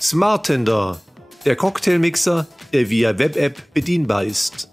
Smartender, der Cocktailmixer, der via Web-App bedienbar ist.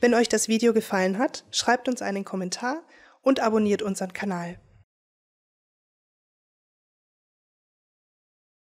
Wenn euch das Video gefallen hat, schreibt uns einen Kommentar und abonniert unseren Kanal.